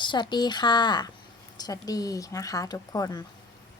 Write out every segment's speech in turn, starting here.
สวัสดีค่ะ สวัสดีนะคะทุกคน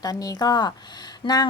ตอนนี้ก็นั่ง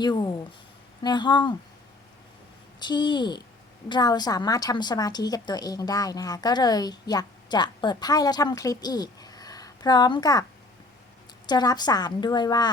อยู่ในห้องที่เราสามารถทำสมาธิกับตัวเองได้นะคะ ก็เลยอยากจะเปิดไพ่และทำคลิปอีก พร้อมกับจะรับสารด้วยว่า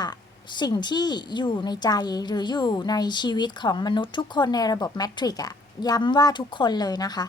สิ่งที่อยู่ในใจหรืออยู่ในชีวิตของมนุษย์ทุกคนในระบบแมทริกอะย้ำว่าทุกคนเลยนะคะ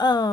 เออ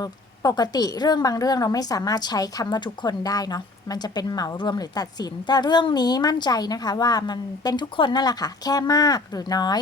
ปกติเรื่องบางเรื่องเราไม่สามารถใช้คำว่าทุกคนได้เนาะ มันจะเป็นเหมารวมหรือตัดสิน แต่เรื่องนี้มั่นใจนะคะว่ามันเป็นทุกคนนั่นแหละค่ะ แค่มากหรือน้อย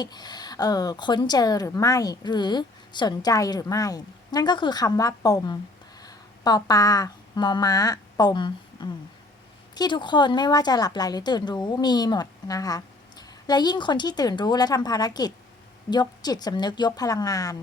เออค้นเจอหรือไม่ หรือสนใจหรือไม่ นั่นก็คือคำว่าปม ปอปา มอม้า ปม ที่ทุกคนไม่ว่าจะหลับไหลหรือตื่นรู้มีหมดนะคะ และยิ่งคนที่ตื่นรู้และทำภารกิจ ยกจิตสำนึกยกพลังงาน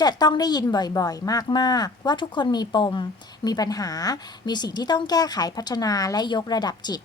จะต้องได้ยินบ่อยๆ มากๆ ว่าทุกคนมีปม มีปัญหา มีสิ่งที่ต้องแก้ไขพัฒนาและยกระดับจิต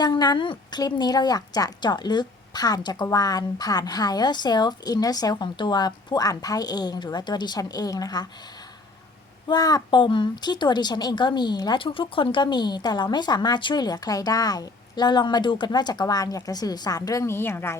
ดังนั้นคลิปนี้เราอยากจะเจาะลึกผ่านจักรวาล ผ่าน higher self inner self ของตัวผู้อ่านไพ่เอง หรือว่าตัวดิฉันเองนะคะ ว่าปมที่ตัวดิฉันเองก็มี และทุกๆ คนก็มี แต่เราไม่สามารถช่วยเหลือใครได้ เราลองมาดูกันว่าจักรวาลอยากจะสื่อสารเรื่องนี้อย่างไร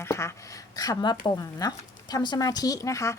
นะคะคำว่าปมเนาะ ทำสมาธินะคะ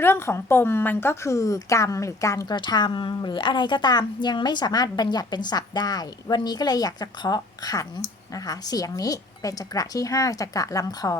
เรื่องของปมมันก็คือกรรมหรือการกระทำหรืออะไรก็ตามยังไม่สามารถบัญญัติเป็นศัพท์ได้ วันนี้ก็เลยอยากจะเคาะขันนะคะ เสียงนี้เป็นจักระที่ 5จักระลำคอ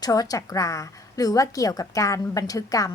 โทรจักราหรือว่าเกี่ยวกับการบันทึกกรรม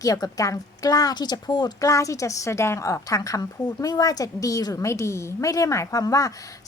เกี่ยวกับการกล้าที่จะพูด กล้าที่จะแสดงออกทางคำพูด ไม่ว่าจะดีหรือไม่ดี ไม่ได้หมายความว่า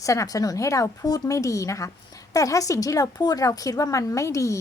สนับสนุนให้เราพูดไม่ดีนะคะ แต่ถ้าสิ่งที่เราพูดเราคิดว่ามันไม่ดี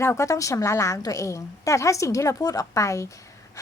เราก็ต้องชำระล้างตัวเอง แต่ถ้าสิ่งที่เราพูดออกไป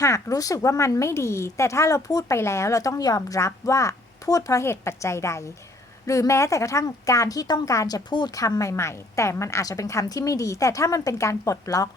หากรู้สึกว่ามันไม่ดี แต่ถ้าเราพูดไปแล้วเราต้องยอมรับว่าพูดเพราะเหตุปัจจัยใด หรือแม้แต่กระทั่งการที่ต้องการจะพูดคำใหม่ ๆ แต่มันอาจจะเป็นคำที่ไม่ดี แต่ถ้ามันเป็นการปลดล็อก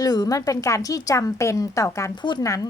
หรือมันเป็นการที่จำเป็นต่อการพูดนั้น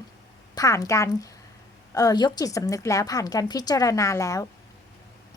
ผ่านการออยกจิตสำนึกแล้วผ่านการพิจารณาแล้ว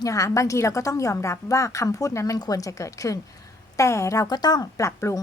นะคะบางทีเราก็ต้องยอมรับว่าคำพูดนั้นมันควรจะเกิดขึ้น แต่เราก็ต้องปรับปรุง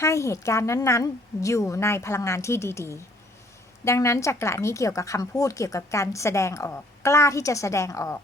ให้เหตุการณ์นั้นๆ อยู่ในพลังงานที่ดี ๆ ดังนั้นจักระนี้เกี่ยวกับคำพูดเกี่ยวกับการแสดงออก กล้าที่จะแสดงออก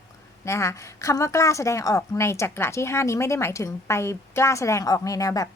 นะคะคำว่ากล้าแสดงออกในจักระที่ 5 นี้ไม่ได้หมายถึงไปกล้าแสดงออกในแนวแบบ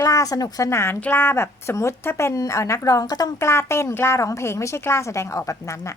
กล้าสนุกสนานกล้าแบบสมมติถ้าเป็นนักร้องก็ต้องกล้าเต้นกล้าร้องเพลง ไม่ใช่กล้าแสดงออกแบบนั้นน่ะ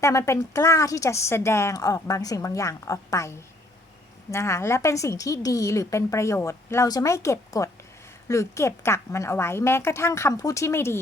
แต่มันเป็นกล้าที่จะแสดงออกบางสิ่งบางอย่างออกไปนะคะและเป็นสิ่งที่ดีหรือเป็นประโยชน์ เราจะไม่เก็บกด หรือเก็บกักมันเอาไว้ แม้กระทั่งคำพูดที่ไม่ดี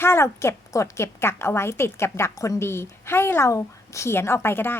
ถ้าเราเก็บกดเก็บกักเอาไว้ติดกับดักคนดี ให้เราเขียนออกไปก็ได้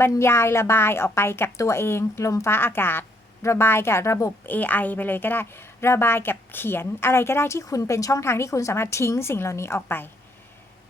บรรยายระบายออกไปกับตัวเอง ลมฟ้าอากาศ ระบายกับระบบ AI ไปเลยก็ได้ ระบายกับเขียนอะไรก็ได้ที่คุณเป็นช่องทางที่คุณสามารถทิ้งสิ่งเหล่านี้ออกไป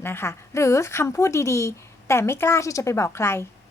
นะคะ หรือคำพูดดีๆ แต่ไม่กล้าที่จะไปบอกใคร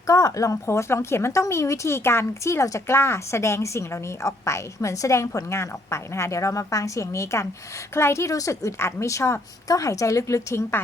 ก็ลองโพสต์ลองเขียนมันต้องมีวิธีการที่เราจะกล้าแสดงสิ่งเหล่านี้ออกไป เหมือนแสดงผลงานออกไปนะคะ เดี๋ยวเรามาฟังเสียงนี้กัน ใครที่รู้สึกอึดอัดไม่ชอบ ก็หายใจลึกๆทิ้งไป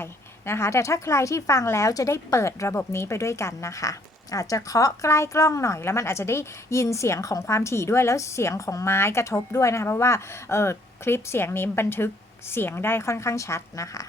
นะคะ แต่ถ้าใครที่ฟังแล้วจะได้เปิดระบบนี้ไปด้วยกันนะคะ อาจจะเคาะใกล้กล้องหน่อย แล้วมันอาจจะได้ยินเสียงของความถี่ด้วยแล้วเสียงของไม้กระทบด้วยนะคะเพราะว่าเออคลิปเสียงนี้บันทึกเสียงได้ค่อนข้างชัดนะคะ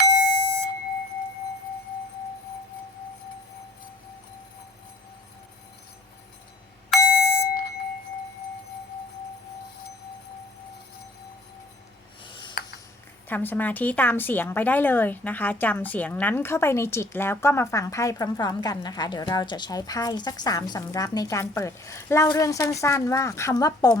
ทำสมาธิตามเสียงไปได้เลยนะคะจำเสียงนั้นเข้าไปในจิตแล้วก็มาฟังไพ่พร้อม ๆ กันนะคะ เดี๋ยวเราจะใช้ไพ่สักสามสำรับในการเปิดเล่าเรื่องสั้น ๆ ว่าคำว่าปม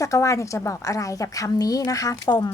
จักรวาลอยากจะบอกอะไรกับคำนี้นะคะ ปม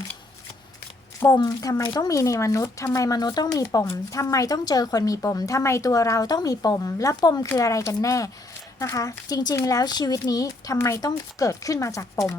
ปมทำไมต้องมีในมนุษย์ทำไมมนุษย์ต้องมีปมทำไมต้องเจอคนมีปมทำไมตัวเราต้องมีปม แล้วปมคืออะไรกันแน่ นะคะ จริงๆแล้วชีวิตนี้ทำไมต้องเกิดขึ้นมาจากปม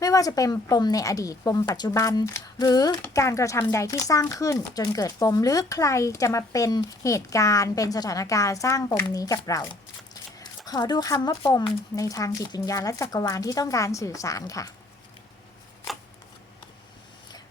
ไม่ว่าจะเป็นปมในอดีตปมปัจจุบัน หรือการกระทำใดที่สร้างขึ้น จนเกิดปมหรือใครจะมาเป็นเหตุการณ์ เป็นสถานการณ์สร้างปมนี้กับเรา ขอดูคำว่าปมในทางจิตวิญญาณและจักรวาลที่ต้องการสื่อสารค่ะ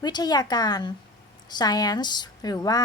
วิทยาการ science หรือว่า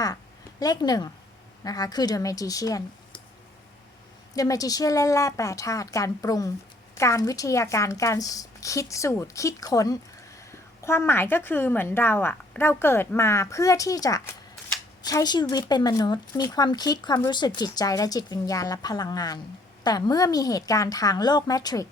เลขหนึ่งนะคะ คือ the magician the magician เล่นแร่แปรธาตุการปรุง การวิทยาการการคิดสูตร คิดค้น ความหมายก็คือเหมือนเราอะเราเกิดมาเพื่อที่จะใช้ชีวิตเป็นมนุษย์ มีความคิดความรู้สึกจิตใจและจิตวิญญาณและพลังงาน แต่เมื่อมีเหตุการณ์ทางโลกแมทริก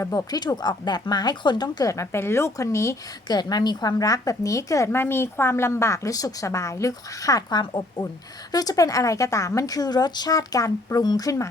ระบบที่ถูกออกแบบมาให้คนต้องเกิดมาเป็นลูกคนนี้ เกิดมามีความรักแบบนี้ เกิดมามีความลำบากหรือสุขสบาย หรือขาดความอบอุ่น หรือจะเป็นอะไรก็ตาม มันคือรสชาติการปรุงขึ้นมา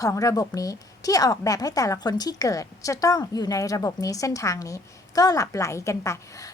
ของระบบนี้ที่ออกแบบให้แต่ละคนที่เกิด จะต้องอยู่ในระบบนี้เส้นทางนี้ ก็หลับไหลกันไป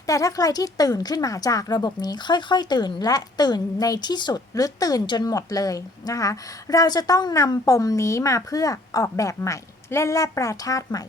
แต่ถ้าใครที่ตื่นขึ้นมาจากระบบนี้ค่อยๆตื่นและตื่นในที่สุดหรือตื่นจนหมดเลยนะคะ เราจะต้องนำปมนี้มาเพื่อออกแบบใหม่ เล่นแร่แปรธาตุใหม่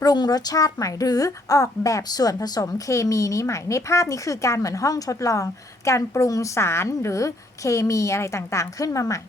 ปรุงรสชาติใหม่ หรือออกแบบส่วนผสมเคมีนี้ใหม่ ในภาพนี้คือการเหมือนห้องทดลอง การปรุงสารหรือเคมีอะไรต่างๆ ขึ้นมาใหม่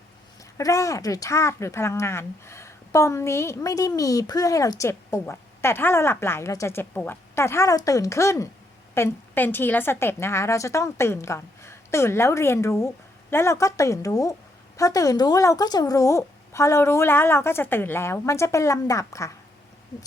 แร่หรือธาตุหรือพลังงาน ปมนี้ไม่ได้มีเพื่อให้เราเจ็บปวด แต่ถ้าเราหลับไหลเราจะเจ็บปวด แต่ถ้าเราตื่นขึ้นเป็นเป็นทีละสเต็ปนะคะ เราจะต้องตื่นก่อน ตื่นแล้วเรียนรู้ แล้วเราก็ตื่นรู้ พอตื่นรู้เราก็จะรู้ พอเรารู้แล้วเราก็จะตื่นแล้ว มันจะเป็นลำดับค่ะ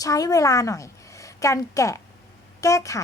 ใช้เวลาหน่อย การแกะแก้ไข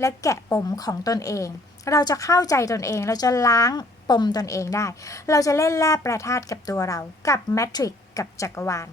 และแกะปมของตนเอง เราจะเข้าใจตนเอง เราจะล้างปมตนเองได้ เราจะเล่นแร่แปรธาตุกับตัวเรา กับแมทริกกับจักรวาล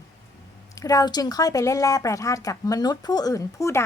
เราจึงค่อยไปเล่นแร่แปรธาตุกับมนุษย์ผู้อื่นผู้ใด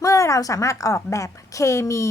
เมื่อเราสามารถออกแบบเคมี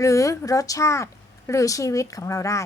หรือรสชาติ หรือชีวิตของเราได้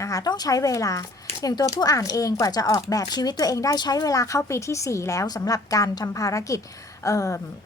นะคะ ต้องใช้เวลาอย่างตัวผู้อ่านเองกว่าจะออกแบบชีวิตตัวเองได้ใช้เวลาเข้าปีที่ 4 แล้วสำหรับการทำภารกิจ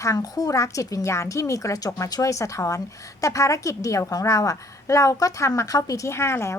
ทางคู่รักจิตวิญญาณที่มีกระจกมาช่วยสะท้อน แต่ภารกิจเดี่ยวของเราอะ่ะเราก็ทำมาเข้าปีที่ 5 แล้ว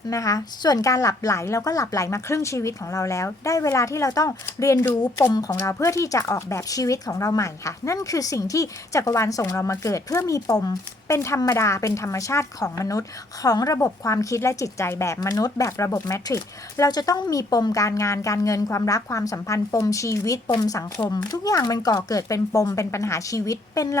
นะคะ ส่วนการหลับไหลเราก็หลับไหลมาครึ่งชีวิตของเราแล้ว ได้เวลาที่เราต้องเรียนรู้ปมของเราเพื่อที่จะออกแบบชีวิตของเราใหม่ค่ะ นั่นคือสิ่งที่จักรวาลส่งเรามาเกิด เพื่อมีปมเป็นธรรมดาเป็นธรรมชาติของมนุษย์ ของระบบความคิดและจิตใจแบบมนุษย์ แบบระบบแมทริกเราจะต้องมีปมการงานการเงินความรักความสัมพันธ์ ปมชีวิต ปมสังคม ทุกอย่างมันก่อเกิดเป็นปมเป็นปัญหาชีวิตเป็นล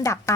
ำดับไป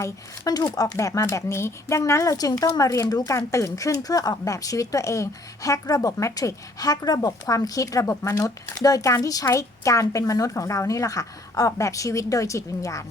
มันถูกออกแบบมาแบบนี้ ดังนั้นเราจึงต้องมาเรียนรู้การตื่นขึ้นเพื่อออกแบบชีวิตตัวเองแฮกระบบแมทริกแฮกระบบความคิดระบบมนุษย์ โดยการที่ใช้การเป็นมนุษย์ของเรานี่แหละค่ะ ออกแบบชีวิตโดยจิตวิญญาณ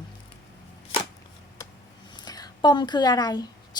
ปมคืออะไร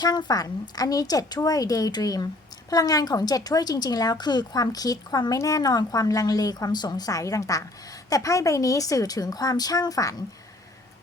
ช่างฝัน อันนี้เจ็ดถ้วย daydream พลังงานของเจ็ดถ้วยจริง ๆ แล้วคือความคิดความไม่แน่นอนความลังเลความสงสัยต่างๆ แต่ไพ่ใบนี้สื่อถึงความช่างฝัน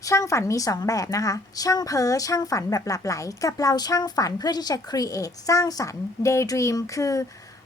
ช่างฝันมี 2 แบบนะคะ ช่างเพ้อช่างฝันแบบหลับไหล กับเราช่างฝันเพื่อที่จะ create สร้างสรรค์ daydream คือ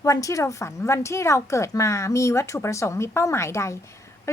วันที่เราฝันวันที่เราเกิดมามีวัตถุประสงค์มีเป้าหมายใด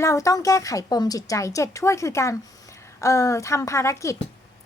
เราต้องแก้ไขปมจิตใจเจ็ดถ้วยคือการเอ่อทำภารกิจ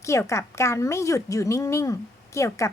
เกี่ยวกับการไม่หยุดอยู่นิ่งๆ เกี่ยวกับ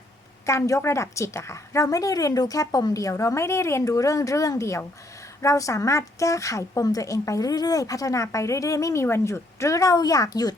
การยกระดับจิตอะค่ะ เราไม่ได้เรียนรู้แค่ปมเดียว เราไม่ได้เรียนรู้เรื่องเรื่องเดียว เราสามารถแก้ไขปมตัวเองไปเรื่อยๆ พัฒนาไปเรื่อยๆ ไม่มีวันหยุด หรือเราอยากหยุด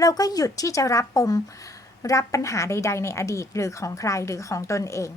เราก็หยุดที่จะรับปม รับปัญหาใด ๆ ในอดีตหรือของใครหรือของตนเอง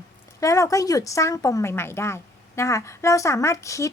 แล้วเราก็หยุดสร้างปมใหม่ ๆ ได้นะคะ เราสามารถคิด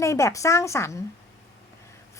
ในแบบสร้างสรรค์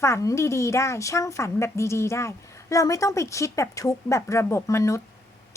ฝันดีๆ ได้ ช่างฝันแบบดีๆ ได้ เราไม่ต้องไปคิดแบบทุกข์แบบระบบมนุษย์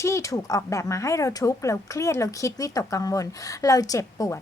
ที่ถูกออกแบบมาให้เราทุกข์เราเครียดเราคิดวิตกกังวล เราเจ็บปวด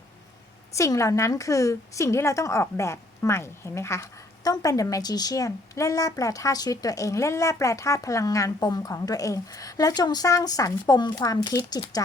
สิ่งเหล่านั้นคือสิ่งที่เราต้องออกแบบใหม่เห็นไหมคะ ต้องเป็น the magician เล่นแร่แปลธาตุชีวิตตัวเอง เล่นแร่แปลธาตุพลังงานปมของตัวเอง แล้วจงสร้างสรรค์ปมความคิดจิตใจ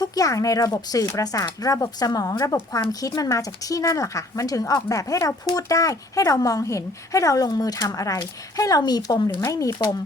ทุกอย่างในระบบสื่อประสาท ระบบสมอง ระบบความคิดมันมาจากที่นั่นแหละค่ะ มันถึงออกแบบให้เราพูดได้ ให้เรามองเห็น ให้เราลงมือทำอะไร ให้เรามีปมหรือไม่มีปม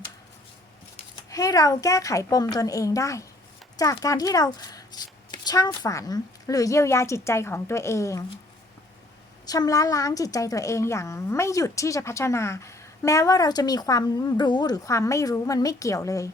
ให้เราแก้ไขปมตนเองได้ จากการที่เราช่างฝันหรือเยียวยาจิตใจของตัวเองชำระล้างจิตใจตัวเองอย่างไม่หยุดที่จะพัฒนา แม้ว่าเราจะมีความรู้หรือความไม่รู้มันไม่เกี่ยวเลย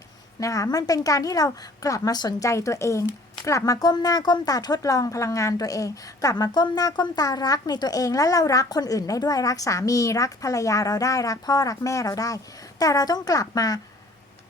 นะคะ มันเป็นการที่เรากลับมาสนใจตัวเอง กลับมาก้มหน้าก้มตาทดลองพลังงานตัวเอง กลับมาก้มหน้าก้มตารักในตัวเอง แล้วเรารักคนอื่นได้ด้วยรักสามีรักภรรยาเราได้รักพ่อรักแม่เราได้ แต่เราต้องกลับมา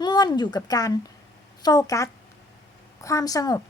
ง่วนอยู่กับการโฟกัส ความสงบ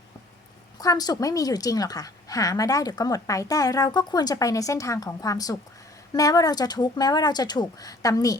ความสุขไม่มีอยู่จริงหรอกค่ะ หามาได้เดี๋ยวก็หมดไป แต่เราก็ควรจะไปในเส้นทางของความสุข แม้ว่าเราจะทุกข์แม้ว่าเราจะถูกตำหนิ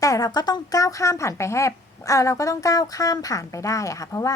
แต่เราก็ต้องก้าวข้ามผ่านไปให้เอ่อเราก็ต้องก้าวข้ามผ่านไปได้อะค่ะ เพราะว่า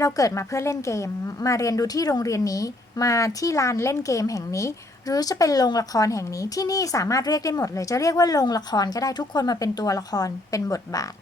เราเกิดมาเพื่อเล่นเกม มาเรียนรู้ที่โรงเรียนนี้ มาที่ลานเล่นเกมแห่งนี้ หรือจะเป็นโรงละครแห่งนี้ที่นี่สามารถเรียกได้หมดเลย จะเรียกว่าโรงละครก็ได้ทุกคนมาเป็นตัวละครเป็นบทบาท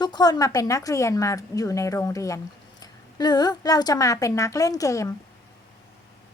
ทุกคนมาเป็นนักเรียนมาอยู่ในโรงเรียน หรือเราจะมาเป็นนักเล่นเกม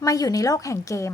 มาอยู่ในโลกแห่งเกม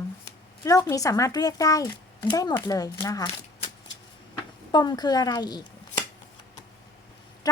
โลกนี้สามารถเรียกได้ได้หมดเลยนะคะปมคืออะไรอีก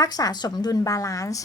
รักษาสมดุลบาลานซ์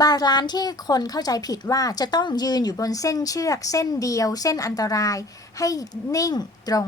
บาลานซ์ที่คนเข้าใจผิดว่าจะต้องยืนอยู่บนเส้นเชือกเส้นเดียว เส้นอันตราย ให้นิ่งตรง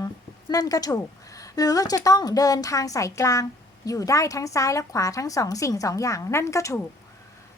นั่นก็ถูก หรือจะต้องเดินทางสายกลาง อยู่ได้ทั้งซ้ายและขวาทั้งสองสิ่งสองอย่างนั่นก็ถูก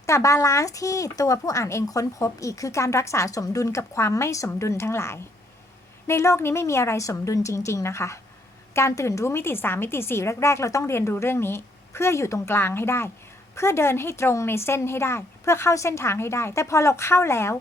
แต่บาลานซ์ที่ตัวผู้อ่านเองค้นพบอีกคือการรักษาสมดุลกับความไม่สมดุลทั้งหลาย ในโลกนี้ไม่มีอะไรสมดุลจริง ๆ นะคะ การตื่นรู้มิติสามมิติสี่แรก ๆ เราต้องเรียนรู้เรื่องนี้ เพื่ออยู่ตรงกลางให้ได้ เพื่อเดินให้ตรงในเส้นให้ได้ เพื่อเข้าเส้นทางให้ได้ แต่พอเราเข้าแล้ว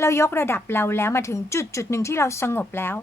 เรายกระดับเราแล้วมาถึงจุดจุดหนึ่งที่เราสงบแล้ว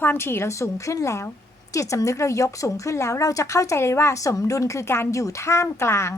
ความถี่เราสูงขึ้นแล้ว จิตสำนึกเรายกสูงขึ้นแล้ว เราจะเข้าใจเลยว่าสมดุลคือการอยู่ท่ามกลาง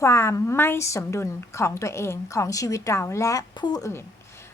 ความไม่สมดุลของตัวเองของชีวิตเราและผู้อื่น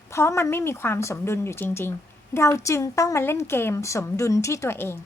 เพราะมันไม่มีความสมดุลอยู่จริง ๆ เราจึงต้องมาเล่นเกมสมดุลที่ตัวเอง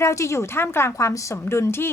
เราจะอยู่ท่ามกลางความสมดุลที่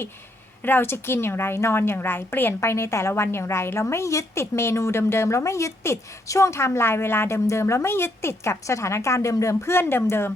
เราจะกินอย่างไรนอนอย่างไร เปลี่ยนไปในแต่ละวันอย่างไร เราไม่ยึดติดเมนูเดิมๆเราไม่ยึดติดช่วงไทม์ไลน์เวลาเดิมๆเราไม่ยึดติดกับสถานการณ์เดิมๆเพื่อนเดิม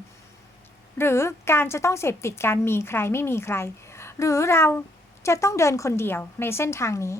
ๆหรือการจะต้องเสพติดการมีใครไม่มีใคร หรือเราจะต้องเดินคนเดียวในเส้นทางนี้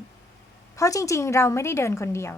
เพราะจริงๆ เราไม่ได้เดินคนเดียว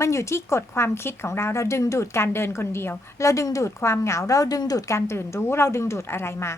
มันอยู่ที่กฎความคิดของเราเราดึงดูดการเดินคนเดียว เราดึงดูดความเหงา เราดึงดูดการตื่นรู้ เราดึงดูดอะไรมา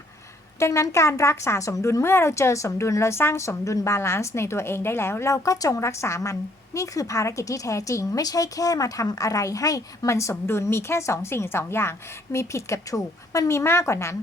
ดังนั้นการรักษาสมดุลเมื่อเราเจอสมดุลเราสร้างสมดุลบาลานซ์ในตัวเองได้แล้ว เราก็จงรักษามัน นี่คือภารกิจที่แท้จริง ไม่ใช่แค่มาทำอะไรให้มันสมดุลมีแค่สองสิ่งสองอย่าง มีผิดกับถูก มันมีมากกว่านั้น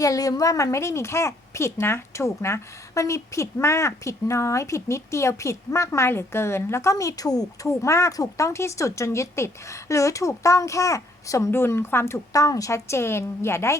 อย่าลืมว่ามันไม่ได้มีแค่ผิดนะ ถูกนะ มันมีผิดมาก ผิดน้อย ผิดนิดเดียว ผิดมากมายเหลือเกิน แล้วก็มีถูกถูกมากถูกต้องที่สุดจนยึดติด หรือถูกต้องแค่สมดุลความถูกต้องชัดเจน อย่าได้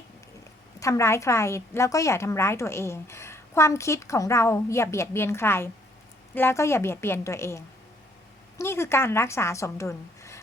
ทำร้ายใคร แล้วก็อย่าทำร้ายตัวเอง ความคิดของเราอย่าเบียดเบียนใคร แล้วก็อย่าเบียดเบียนตัวเอง นี่คือการรักษาสมดุล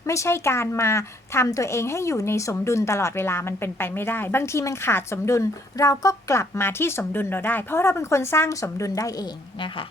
ไม่ใช่การมาทำตัวเองให้อยู่ในสมดุลตลอดเวลามันเป็นไปไม่ได้ บางทีมันขาดสมดุล เราก็กลับมาที่สมดุลเราได้ เพราะเราเป็นคนสร้างสมดุลได้เองนะคะ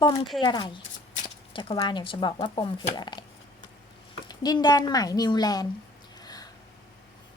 ปมคืออะไร จักรวาลอยากจะบอกว่าปมคืออะไร ดินแดนใหม่นิวแลนด์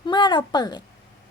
เมื่อเราเปิด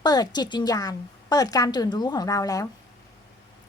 เปิดจิตวิญญาณ เปิดการตื่นรู้ของเราแล้ว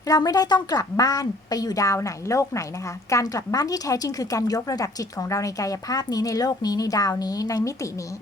เราไม่ได้ต้องกลับบ้านไปอยู่ดาวไหนโลกไหนนะคะ การกลับบ้านที่แท้จริงคือการยกระดับจิตของเราในกายภาพนี้ในโลกนี้ในดาวนี้ในมิตินี้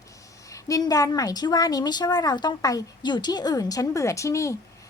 ดินแดนใหม่ที่ว่านี้ไม่ใช่ว่าเราต้องไปอยู่ที่อื่นฉันเบื่อที่นี่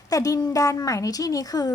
แต่ดินแดนใหม่ในที่นี้คือ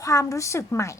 ความรู้สึกใหม่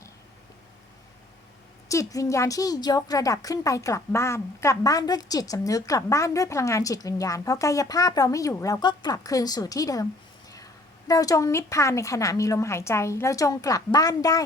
จิตวิญญาณที่ยกระดับขึ้นไปกลับบ้าน กลับบ้านด้วยจิตสำนึกกลับบ้านด้วยพลังงานจิตวิญญาณพอกายภาพเราไม่อยู่เราก็กลับคืนสู่ที่เดิม เราจงนิพพานในขณะมีลมหายใจ เราจงกลับบ้านได้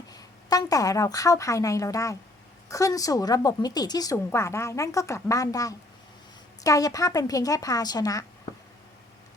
ตั้งแต่เราเข้าภายในเราได้ ขึ้นสู่ระบบมิติที่สูงกว่าได้ นั่นก็กลับบ้านได้ กายภาพเป็นเพียงแค่ภาชนะ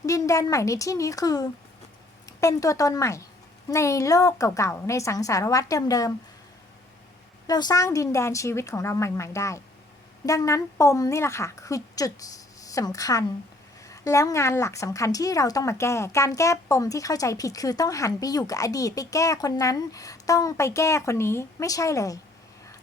ดินแดนใหม่ในที่นี้คือ เป็นตัวตนใหม่ ในโลกเก่าๆในสังสารวัตรเดิมๆ เราสร้างดินแดนชีวิตของเราใหม่ ๆ ได้ ดังนั้นปมนี่แหละค่ะ คือจุดสำคัญ แล้วงานหลักสำคัญที่เราต้องมาแก้ การแก้ปมที่เข้าใจผิดคือต้องหันไปอยู่กับอดีตไปแก้คนนั้น ต้องไปแก้คนนี้ไม่ใช่เลย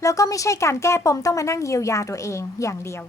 แล้วก็ไม่ใช่การแก้ปมต้องมานั่งเยียวยาตัวเองอย่างเดียว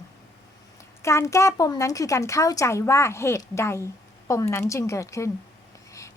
การแก้ปมนั้นคือการเข้าใจว่าเหตุใดปมนั้นจึงเกิดขึ้น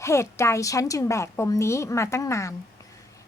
เหตุใดฉันจึงแบกปมนี้มาตั้งนาน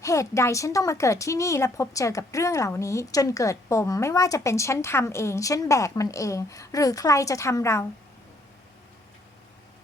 เหตุใดฉันต้องมาเกิดที่นี่และพบเจอกับเรื่องเหล่านี้ จนเกิดปมไม่ว่าจะเป็นฉันทำเองฉันแบกมันเอง หรือใครจะทำเรา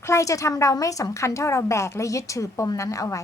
ใครจะทำเราไม่สำคัญเท่าเราแบกและยึดถือปมนั้นเอาไว้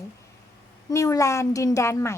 นิวแลนด์ดินแดนใหม่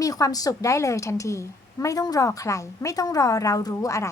มีความสุขได้เลยทันที ไม่ต้องรอใคร ไม่ต้องรอเรารู้อะไร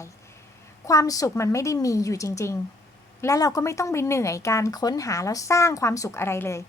ความสุขมันไม่ได้มีอยู่จริง ๆ และเราก็ไม่ต้องไปเหนื่อยการค้นหาแล้วสร้างความสุขอะไรเลย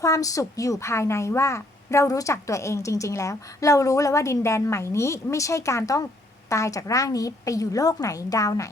ความสุขอยู่ภายในว่า เรารู้จักตัวเองจริง ๆ แล้ว เรารู้แล้วว่าดินแดนใหม่นี้ไม่ใช่การต้องตายจากร่างนี้ไปอยู่โลกไหนดาวไหน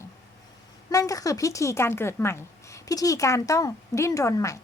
นั่นก็คือพิธีการเกิดใหม่ พิธีการต้องดิ้นรนใหม่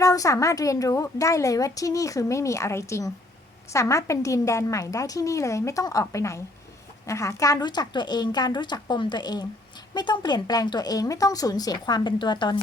เราสามารถเรียนรู้ได้เลยว่าที่นี่คือไม่มีอะไรจริง สามารถเป็นดินแดนใหม่ได้ที่นี่เลยไม่ต้องออกไปไหนนะคะ การรู้จักตัวเอง การรู้จักปมตัวเอง ไม่ต้องเปลี่ยนแปลงตัวเอง ไม่ต้องสูญเสียความเป็นตัวตน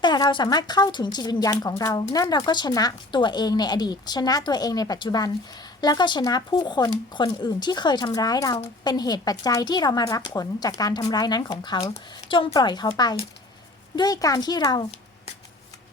แต่เราสามารถเข้าถึงจิตวิญญาณของเรา นั่นเราก็ชนะตัวเองในอดีต ชนะตัวเองในปัจจุบัน แล้วก็ชนะผู้คนคนอื่นที่เคยทำร้ายเรา เป็นเหตุปัจจัยที่เรามารับผลจากการทำร้ายนั้นของเขา จงปล่อยเขาไป ด้วยการที่เรา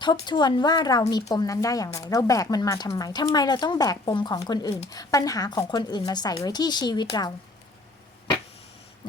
ทบทวนว่าเรามีปมนั้นได้อย่างไร เราแบกมันมาทำไมทำไมเราต้องแบกปมของคนอื่น ปัญหาของคนอื่นมาใส่ไว้ที่ชีวิตเรา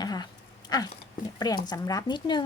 นะคะ อะ เปลี่ยนสำรับนิดนึง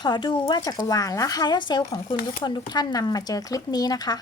ขอดูว่าจักรวาลและ Higher Self ของคุณทุกคนทุกท่านนำมาเจอคลิปนี้นะคะ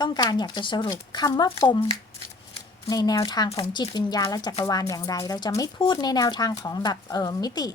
ต้องการอยากจะสรุปคำว่าปม ในแนวทางของจิตวิญญาณและจักรวาลอย่างไร เราจะไม่พูดในแนวทางของแบบเออมิติ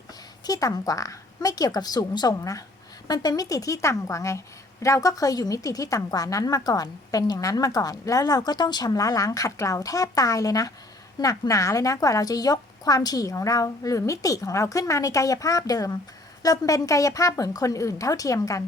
ที่ต่ำกว่า ไม่เกี่ยวกับสูงส่งนะ มันเป็นมิติที่ต่ำกว่าไง เราก็เคยอยู่มิติที่ต่ำกว่านั้นมาก่อน เป็นอย่างนั้นมาก่อน แล้วเราก็ต้องชำระล้างขัดเกลาแทบตายเลยนะ หนักหนาเลยนะกว่าเราจะยก ความถี่ของเราหรือมิติของเราขึ้นมาในกายภาพเดิม เราเป็นกายภาพเหมือนคนอื่นเท่าเทียมกัน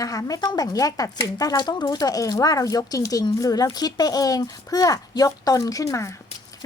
นะคะ ไม่ต้องแบ่งแยกตัดสินแต่เราต้องรู้ตัวเองว่าเรายกจริง ๆ หรือเราคิดไปเองเพื่อยกตนขึ้นมา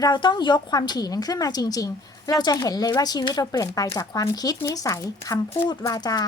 เราต้องยกความถี่นั้นขึ้นมาจริง ๆ เราจะเห็นเลยว่าชีวิตเราเปลี่ยนไปจากความคิดนิสัยคำพูดวาจา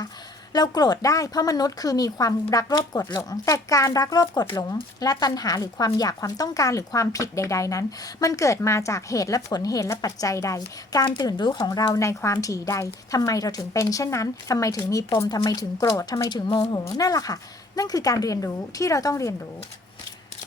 เราโกรธได้เพราะมนุษย์คือมีความรักโลภกดหลง แต่การรักโลภกดหลง และตัณหาหรือความอยากความต้องการหรือความผิดใด ๆ นั้น มันเกิดมาจากเหตุและผลเหตุและปัจจัยใด การตื่นรู้ของเราในความถี่ใดทำไมเราถึงเป็นเช่นนั้นทำไมถึงมีปมทำไมถึงโกรธทำไมถึงโมโหนั่นแหละค่ะ นั่นคือการเรียนรู้ที่เราต้องเรียนรู้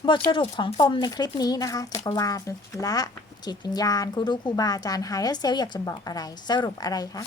บทสรุปของปมในคลิปนี้นะคะจักรวาลและจิตวิญญาณครูรู้ครูบาอาจารย์ไฮเออร์เซลอยากจะบอกอะไร สรุปอะไรคะ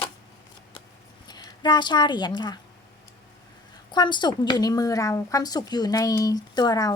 ราชาเหรียญค่ะ ความสุขอยู่ในมือเรา ความสุขอยู่ในตัวเรา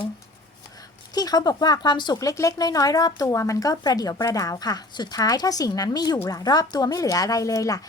ที่เขาบอกว่าความสุขเล็ก ๆ น้อย ๆ รอบตัว มันก็ประเดี๋ยวประดาวค่ะ สุดท้ายถ้าสิ่งนั้นไม่อยู่ล่ะ รอบตัวไม่เหลืออะไรเลยล่ะ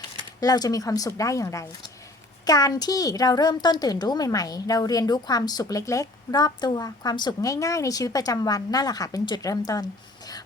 เราจะมีความสุขได้อย่างไร การที่เราเริ่มต้นตื่นรู้ใหม่ ๆ เราเรียนรู้ความสุขเล็ก ๆ รอบตัว ความสุขง่าย ๆ ในชีวิตประจำวันนั่นแหละค่ะ เป็นจุดเริ่มต้น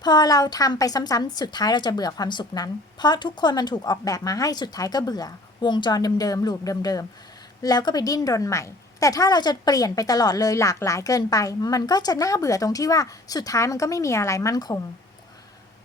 พอเราทำไปซ้ำๆสุดท้ายเราจะเบื่อความสุขนั้น เพราะทุกคนมันถูกออกแบบมาให้สุดท้ายก็เบื่อ วงจรเดิมๆลูปเดิมๆ แล้วก็ไปดิ้นรนใหม่ แต่ถ้าเราจะเปลี่ยนไปตลอดเลยหลากหลายเกินไป มันก็จะน่าเบื่อตรงที่ว่าสุดท้ายมันก็ไม่มีอะไรมั่นคง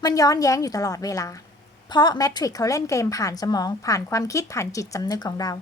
มันย้อนแย้งอยู่ตลอดเวลา เพราะแมทริกเขาเล่นเกมผ่านสมองผ่านความคิดผ่านจิตสำนึกของเรา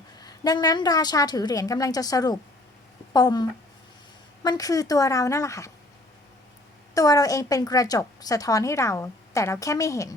ดังนั้นราชาถือเหรียญกำลังจะสรุปปม มันคือตัวเรานั่นแหละค่ะ ตัวเราเองเป็นกระจกสะท้อนให้เรา แต่เราแค่ไม่เห็น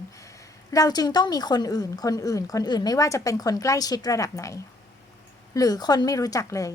เราจึงต้องมีคนอื่น คนอื่น คนอื่นไม่ว่าจะเป็นคนใกล้ชิดระดับไหน หรือคนไม่รู้จักเลย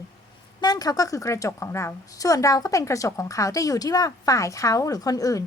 นั่นเขาก็คือกระจกของเรา ส่วนเราก็เป็นกระจกของเขาแต่อยู่ที่ว่าฝ่ายเขาหรือคนอื่น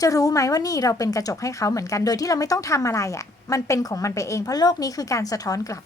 จะรู้ไหมว่านี่เราเป็นกระจกให้เขาเหมือนกัน โดยที่เราไม่ต้องทำอะไรอะ่ะ มันเป็นของมันไปเองเพราะโลกนี้คือการสะท้อนกลับ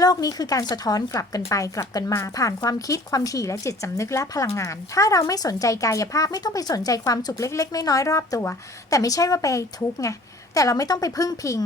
โลกนี้คือการสะท้อนกลับกันไป กลับกันมา ผ่านความคิดความถี่และจิตสำนึกและพลังงาน ถ้าเราไม่สนใจกายภาพไม่ต้องไปสนใจความสุขเล็ก ๆ น้อยๆรอบตัว แต่ไม่ใช่ว่าไปทุกไงแต่เราไม่ต้องไปพึ่งพิง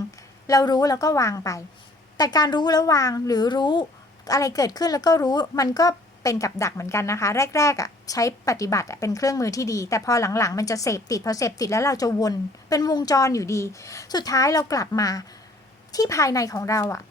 เรารู้แล้วก็วางไป แต่การรู้แล้ววางหรือรู้ อะไรเกิดขึ้นแล้วก็รู้มันก็เป็นกับดักเหมือนกันนะคะ แรกๆอะ่ะใช้ปฏิบัติอะเป็นเครื่องมือที่ดี แต่พอหลังๆ มันจะเสพติดพอเสพติดแล้วเราจะวนเป็นวงจรอยู่ดี สุดท้ายเรากลับมาที่ภายในของเราอะ่ะ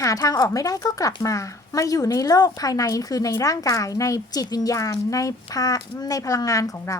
หาทางออกไม่ได้ก็กลับมา มาอยู่ในโลกภายในคือในร่างกาย ในจิตวิญญาณ ในพาในพลังงานของเรา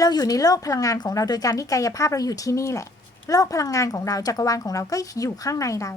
เราอยู่ในโลกพลังงานของเราโดยการที่กายภาพเราอยู่ที่นี่แหละ โลกพลังงานของเราจักรวาลของเราก็อยู่ข้างในเรา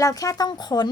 เราแค่ต้องค้น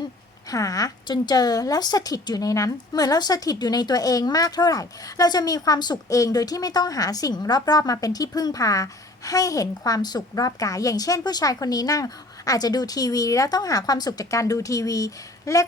หาจนเจอแล้วสถิตอยู่ในนั้น เหมือนเราสถิตอยู่ในตัวเองมากเท่าไหร่ เราจะมีความสุขเองโดยที่ไม่ต้องหาสิ่งรอบๆ มาเป็นที่พึ่งพา ให้เห็นความสุขรอบกาย อย่างเช่น ผู้ชายคนนี้นั่ง อาจจะดูทีวี แล้วต้องหาความสุขจากการดูทีวี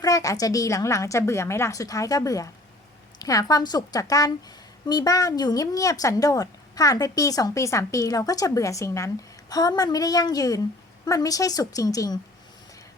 แรกๆอาจจะดีหลังๆ จะเบื่อไหมล่ะสุดท้ายก็เบื่อ หาความสุขจากการมีบ้านอยู่เงียบๆสันโดษผ่านไปปี 2 ปี 3 ปี เราก็จะเบื่อสิ่งนั้น เพราะมันไม่ได้ยั่งยืน มันไม่ใช่สุขจริง ๆ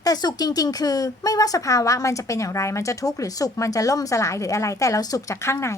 แต่สุขจริง ๆ คือไม่ว่าสภาวะมันจะเป็นอย่างไร มันจะทุกข์หรือสุขมันจะล่มสลายหรืออะไร แต่เราสุขจากข้างใน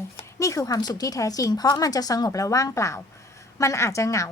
นี่คือความสุขที่แท้จริง เพราะมันจะสงบและว่างเปล่า มันอาจจะเหงา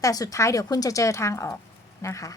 แต่สุดท้ายเดี๋ยวคุณจะเจอทางออกนะคะ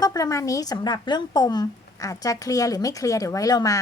ก็ประมาณนี้สำหรับเรื่องปมอาจจะเคลียร์หรือไม่เคลียร์เดี๋ยวไว้เรามา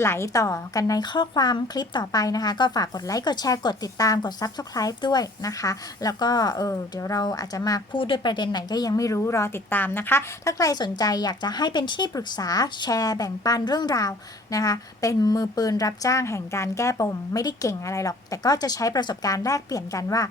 ไหลต่อกันในข้อความคลิปต่อไปนะคะ ก็ฝากกดไลค์ กดแชร์ กดติดตาม กด Subscribe ด้วยนะคะ แล้วก็เออเดี๋ยวเราอาจจะมาพูดด้วยประเด็นไหนก็ยังไม่รู้รอติดตามนะคะ ถ้าใครสนใจอยากจะให้เป็นที่ปรึกษาแชร์แบ่งปันเรื่องราวนะคะ เป็นมือปืนรับจ้างแห่งการแก้ปม ไม่ได้เก่งอะไรหรอก แต่ก็จะใช้ประสบการณ์แลกเปลี่ยนกันว่า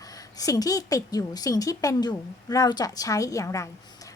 สิ่งที่ติดอยู่สิ่งที่เป็นอยู่เราจะใช้อย่างไร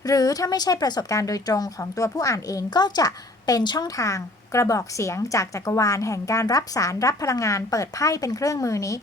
หรือถ้าไม่ใช่ประสบการณ์โดยตรงของตัวผู้อ่านเองก็จะเป็นช่องทาง กระบอกเสียงจากจักรวาลแห่งการรับสารรับพลังงานเปิดไพ่เป็นเครื่องมือนี้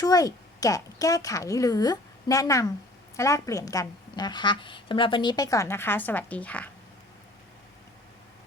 ช่วยแกะแก้ไขหรือแนะนำแลกเปลี่ยนกันนะคะสำหรับวันนี้ไปก่อนนะคะ สวัสดีค่ะ